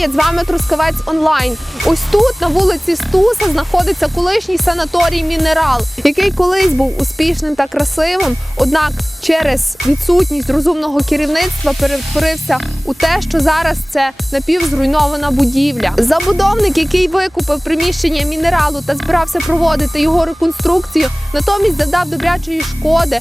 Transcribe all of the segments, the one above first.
привіт! З вами Трускавець Онлайн. Ось тут на вулиці Стуса знаходиться колишній санаторій Мінерал, який колись був успішним та красивим. Однак через відсутність розумного керівництва перетворився у те, що зараз це напівзруйнована будівля. Забудовник, який викупив приміщення мінералу та збирався проводити його реконструкцію, натомість завдав добрячої шкоди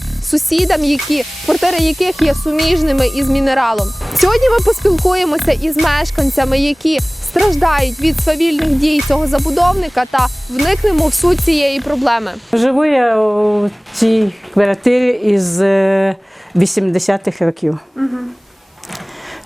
сусідам, які квартири яких є суміжними із мінералом. Сьогодні ми поспілкуємося із мешканцями, які страждають від свавільних дій цього забудовника, та вникнемо в суть цієї проблеми. Живу я у цій квартирі із е, 80-х років.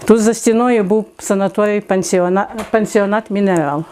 Тут за стіною був санаторій пансіонат, пансіонат Мінерал.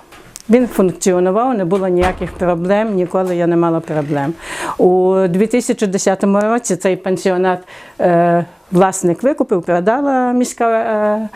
Він функціонував, не було ніяких проблем, ніколи я не мала проблем. У 2010 році цей пансіонат е, власник викупив, продала міська е,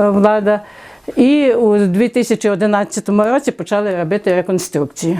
е, влада. І у 2011 році почали робити реконструкцію.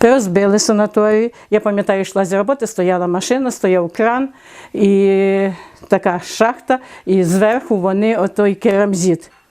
Розбили санаторій. Я пам'ятаю, йшла з роботи, стояла машина, стояв кран і така шахта, і зверху вони отой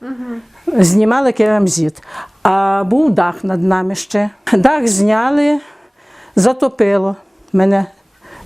керамзит. Знімали керамзит. А був дах над нами ще. Дах зняли, затопило мене.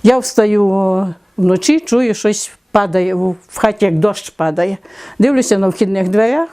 Я встаю вночі, чую, щось падає в в хаті, як дощ падає. Дивлюся на вхідних дверях,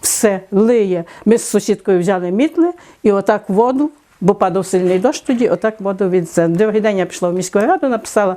все лиє. Ми з сусідкою взяли мітли і отак воду, бо падав сильний дощ тоді, отак воду від Другий день я пішла в міську раду, написала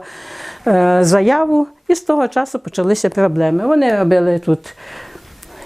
е, заяву, і з того часу почалися проблеми. Вони робили тут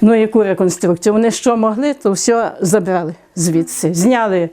ну, яку реконструкцію. Вони що могли, то все забрали звідси. Зняли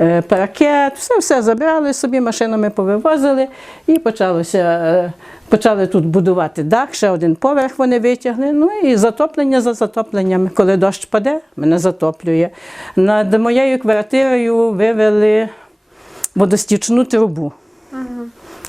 е, паркет, все все забрали собі, машинами повивозили і почалося. е, Почали тут будувати дах, ще один поверх вони витягли. Ну і затоплення за затопленням. Коли дощ паде, мене затоплює. Над моєю квартирою вивели водостічну трубу.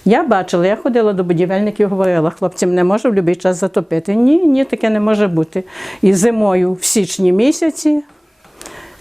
Я бачила, я ходила до будівельників, говорила, хлопці, не може в будь-який час затопити. Ні, ні, таке не може бути. І зимою, в січні місяці,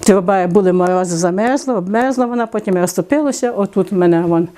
труба були морози, замерзла, обмерзла вона, потім розтопилася. Отут в мене вон,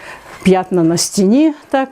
п'ятна на стіні так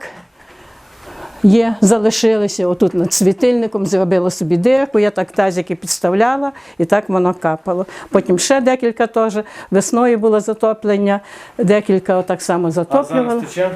є, залишилися. Отут над світильником зробила собі дирку, я так тазики підставляла, і так воно капало. Потім ще декілька теж. Весною було затоплення, декілька отак само А затоплювала. зараз?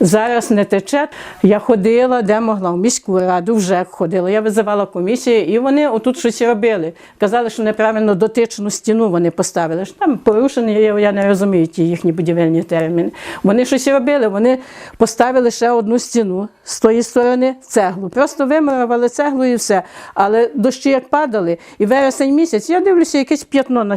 Зараз не тече. Я ходила, де могла, в міську раду, в ЖЕК ходила. Я визивала комісію, і вони отут щось робили. Казали, що неправильно дотичну стіну вони поставили. Що Там порушені, я, я не розумію ті їхні будівельні терміни. Вони щось робили, вони поставили ще одну стіну з тої сторони цеглу. Просто вимурували цеглу і все. Але дощі як падали, і вересень місяць, я дивлюся, якесь п'ятно на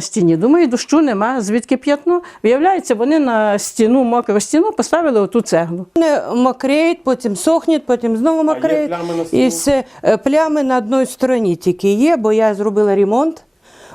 стіні. Думаю, дощу нема. Звідки п'ятно? Виявляється, вони на стіну, мокру стіну поставили оту цеглу. Не мокреють, потім сохнуть, потім знову мокреють. плями на стіні? І все Е, плями на одній стороні тільки є, бо я зробила ремонт.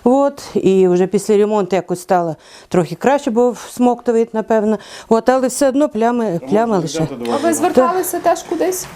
От, і вже після ремонту якось стало трохи краще, бо смоктовий, напевно. От, але все одно плями, плями лише. А ви зверталися теж кудись?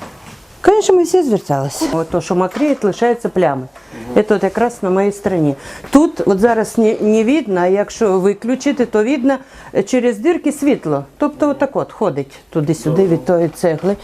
Звісно, ми всі зверталися. От то, що мокреють, лишаються плями. Це от якраз на моїй стороні. Тут от зараз не, не видно, а якщо виключити, то видно е, через дирки світло. Тобто отак от ходить туди-сюди від тої цегли.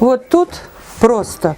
От тут просто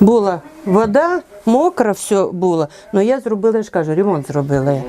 була вода, мокра все було. Ну я зробила, я ж кажу, ремонт зробила.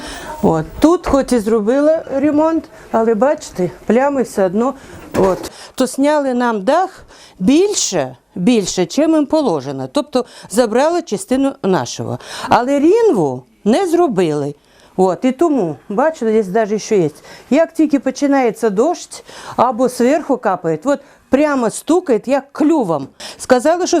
От. Тут хоч і зробила ремонт, але бачите, плями все одно. От. То сняли нам дах більше, більше, чим їм положено. Тобто забрали частину нашого. Але рінву не зробили. От, і тому, бачите, десь навіть що є. Як тільки починається дощ або зверху капає, от прямо стукає, як клювом. Сказали, що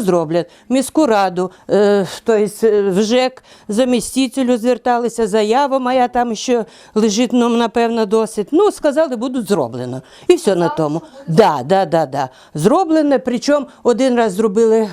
зроблять. Міську раду, е, тобто в ЖЕК замістителю зверталися, заява моя там ще лежить, ну, напевно, досить. Ну, сказали, будуть зроблено. І все на тому. Да, да, да, да. Зроблене, причому один раз зробили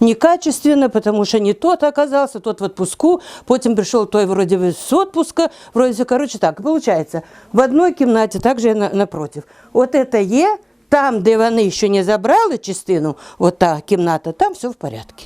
некачественно, тому що не тот оказався, тот в отпуску, потім прийшов той вроде з отпуска, вроде, короче, так, виходить, в одній кімнаті, також напротив. От це є, там, де вони ще не забрали частину, ота кімната, там все в порядку.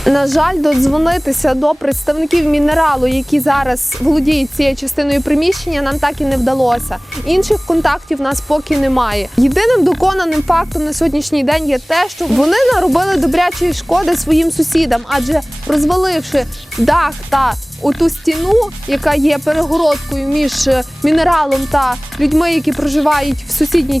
На жаль, додзвонитися до представників мінералу, які зараз володіють цією частиною приміщення, нам так і не вдалося. Інших контактів в нас поки немає. Єдиним доконаним фактом на сьогоднішній день є те, що вони наробили добрячої шкоди своїм сусідам, адже розваливши дах та оту стіну, яка є перегородкою між е, мінералом та людьми, які проживають в сусідній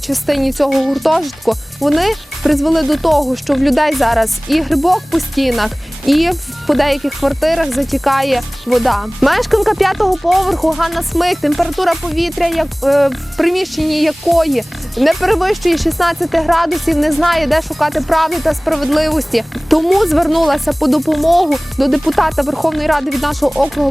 частині цього гуртожитку, вони призвели до того, що в людей зараз і грибок по стінах, і по деяких квартирах затікає вода. Мешканка п'ятого поверху Ганна Смик, температура повітря, як е, в приміщенні якої не перевищує 16 градусів, не знає, де шукати правди та справедливості. Тому звернулася по допомогу до депутата Верховної Ради від нашого округу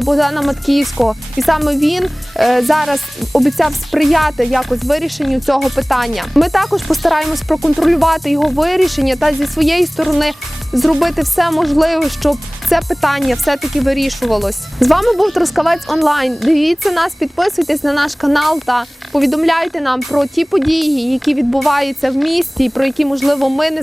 Богдана Матківського. І саме він е, зараз обіцяв сприяти якось вирішенню цього питання. Ми також постараємось проконтролювати його вирішення та зі своєї сторони зробити все можливе, щоб це питання все-таки вирішувалось. З вами був Трускавець онлайн. Дивіться нас, підписуйтесь на наш канал та повідомляйте нам про ті події, які відбуваються в місті, про які можливо ми не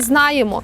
знаємо.